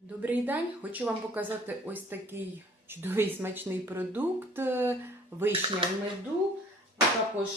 Добрий день! Хочу вам показати ось такий чудовий смачний продукт. е, Вишня в меду, а також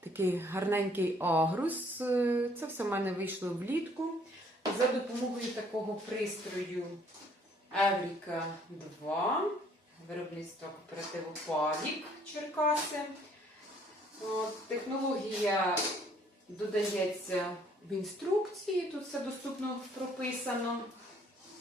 такий гарненький агрус. Е, Це все в мене вийшло влітку. За допомогою такого пристрою Евріка 2, виробництва кооперативу Палік Черкаси. Технологія додається в інструкції, тут все доступно прописано.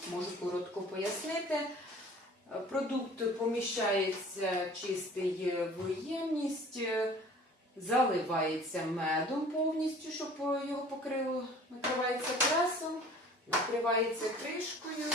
Можу коротко пояснити. Е, Продукт поміщається чистий в ємність, е, заливається медом повністю, щоб його покрило, накривається пресом, накривається кришкою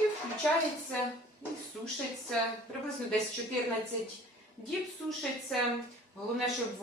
і включається і сушиться. Приблизно десь 14 діб сушиться. Головне, щоб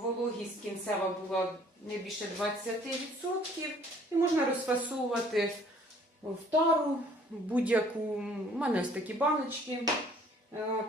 вологість кінцева була не більше 20%. І можна розфасовувати в тару будь-яку. У мене ось такі баночки. Е,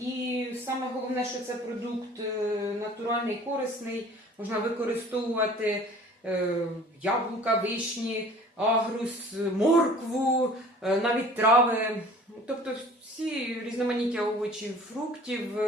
І саме головне, що це продукт е, натуральний, корисний. Можна використовувати е, яблука, вишні, агрус, моркву, навіть трави. Тобто всі різноманіття овочів, фруктів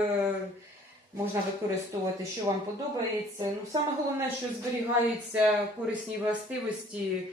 можна використовувати, що вам подобається. Ну, саме головне, що зберігаються корисні властивості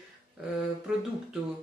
продукту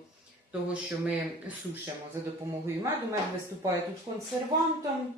того, що ми сушимо за допомогою меду. Мед виступає тут консервантом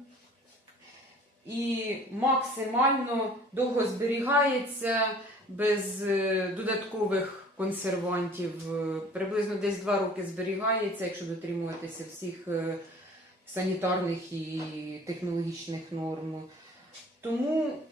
і максимально довго зберігається без е, додаткових консервантів. Е, Приблизно десь 2 роки зберігається, якщо дотримуватися всіх е, санітарних і технологічних норм. Тому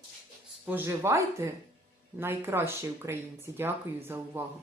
споживайте найкраще українці. Дякую за увагу.